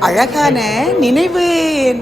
அழகான நினைவு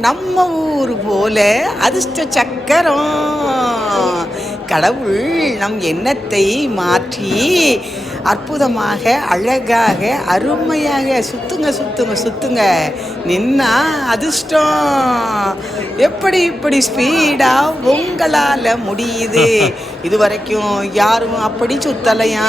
நம்ம ஊர் போல அதிர்ஷ்ட சக்கரம். கடவுள் நம் எண்ணத்தை மாற்றி அற்புதமாக அழகாக அருமையாக சுத்துங்க சுத்துங்க சுத்துங்க. நின்னா அதிர்ஷ்டம். எப்படி இப்படி ஸ்பீடா உங்களால் முடியுது? இது வரைக்கும் யாரும் அப்படி சுத்தலையா?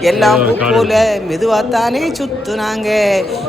எல்லாம் போல மெதுவாகத்தானே சுத்துனாங்க.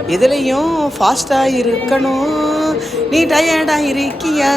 இதுலேயும் ஃபாஸ்ட்டாக இருக்கணும். நீ டயர்டாக இருக்கியா?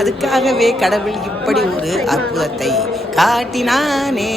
அதுக்காகவே கடவுள் இப்படி ஒரு அற்புதத்தை காட்டினானே.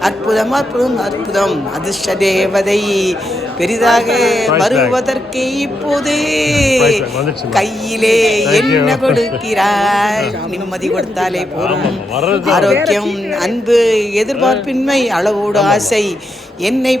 அற்புதம் அற்புதம் அற்புதம். அதிர்ஷ்ட தேவதை பெரிதாக வருவதற்கு இப்போது. கையிலே என்ன கொடுக்கிறாய்? நிம்மதி கொடுத்தாலே போதும். ஆரோக்கியம் அன்பு எதிர்பார்ப்பின்மை அளவோடு ஆசை. என்னை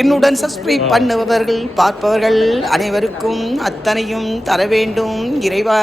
என்னுடன் சப்ஸ்கிரைப் பண்ணுபவர்கள் பார்ப்பவர்கள் அனைவருக்கும் அத்தனையும் தர வேண்டும். இறைவா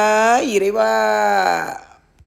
இறைவா.